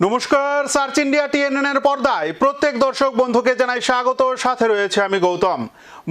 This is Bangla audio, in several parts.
নমস্কার সার্চ ইন্ডিয়া টিএনএন এর পর্দায় প্রত্যেক দর্শক বন্ধুকে জানাই স্বাগত। সাথে রয়েছে আমি গৌতম।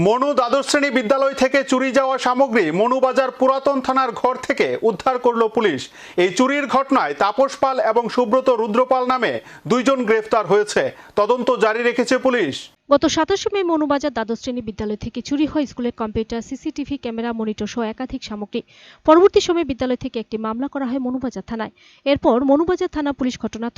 মনু দ্বাদশ শ্রেণি বিদ্যালয় থেকে চুরি যাওয়া সামগ্রী মনুবাজার পুরাতন থানার ঘর থেকে উদ্ধার করল পুলিশ। এই চুরির ঘটনায় তাপস পাল এবং সুব্রত রুদ্রপাল নামে দুইজন গ্রেফতার হয়েছে। তদন্ত জারি রেখেছে পুলিশ। গত সাতাশে মে মনুবাজার দ্বাদশ শ্রেণি বিদ্যালয় থেকে চুরি হয় স্কুলের কম্পিউটার, সিসিটিভি ক্যামেরা, মনিটর সহ একাধিক সামগ্রী পরবর্তী সময়ে বিদ্যালয় থেকে একটি মামলা করা হয় মনুবাজার থানায়। এরপর মনুবাজার থানা পুলিশ ঘটনার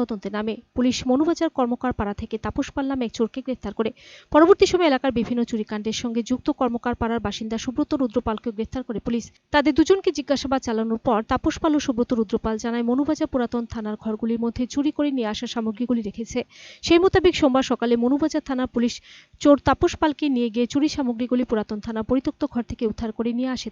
তদন্তে নামে। পুলিশ মনুবাজার কর্মকার পাড়া থেকে তাপস পাল নামে এক চোরকে গ্রেফতার করে। পরবর্তী সময়ে এলাকার বিভিন্ন চুরিকাণ্ডের সঙ্গে যুক্ত কর্মকার পাড়ার বাসিন্দা সুব্রত রুদ্রপালকে গ্রেফতার করে পুলিশ। তাদের দুজনকে জিজ্ঞাসাবাদ চালানোর পর তাপস পাল ও সুব্রত রুদ্রপাল জানায়, মনুবাজার পুরাতন থানার ঘরগুলির মধ্যে চুরি করে নিয়ে আসা সামগ্রীগুলি রেখেছে। সেই মোতাবেক সোমবার সকালে মনুবাজার থানা পুলিশ চোর তাপস পালকে নিয়ে গিয়ে চুরি সামগ্রীগুলি পুরাতন থানা পরিত্যক্ত ঘর থেকে উদ্ধার করে নিয়ে আসে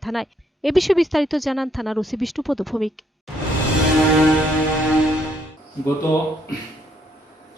থানায়। এ বিষয়ে বিস্তারিত জানান থানার ওসি বিষ্ণুপদ ভৌমিক গত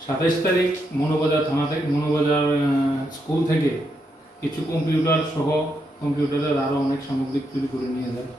সাতাইশ তারিখ মনোবাজার থানা থেকে মনোবাজার স্কুল থেকে কিছু কম্পিউটার সহ কম্পিউটারের আরও অনেক সামগ্রী চুরি করে নিয়ে যায়।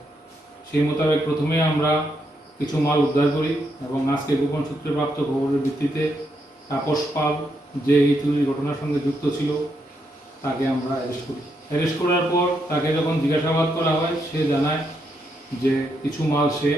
সেই মোতাবেক প্রথমে আমরা কিছু মাল উদ্ধার করি এবং আজকে গোপন সূত্রে প্রাপ্ত খবরের ভিত্তিতে তাপস পাল, যে এই চুরির ঘটনার সঙ্গে যুক্ত ছিল, তাকে আমরা অ্যারেস্ট করি। অ্যারেস্ট করার পর তাকে যখন জিজ্ঞাসাবাদ করা হয়, সে জানায় যে কিছু মাল সে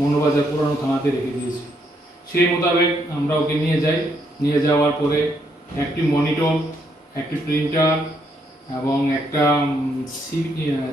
মনোবাজার পুরানো থানাতে রেখে দিয়েছে। সেই মোতাবেক আমরা ওকে নিয়ে যাই। নিয়ে যাওয়ার পরে একটি মনিটর, একটি প্রিন্টার এবং একটা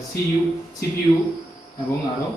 সিইউ, সিপিইউ এবং আরও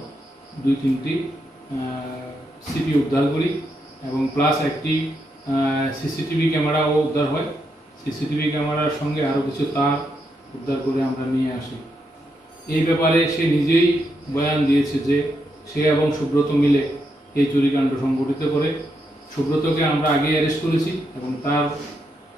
দুই তিনটি সিপিইউ উদ্ধার করি। এবং প্লাস একটি সিসিটিভি ক্যামেরাও উদ্ধার হয়। সিসিটিভি ক্যামেরার সঙ্গে আরও কিছু তার উদ্ধার করে আমরা নিয়ে আসি। এই ব্যাপারে সে নিজেই বয়ান দিয়েছে যে সে এবং সুব্রত মিলে এই চুরিকাণ্ড সংগঠিত করে। সুব্রতকে আমরা আগে অ্যারেস্ট করেছি এবং তার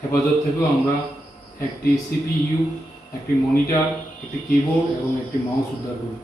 হেফাজত থেকেও আমরা একটি সিপিইউ একটি মনিটর একটি কিবোর্ড এবং একটি মাউস উদ্ধার করি।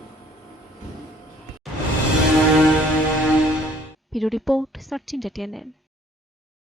Bureau report search India TNN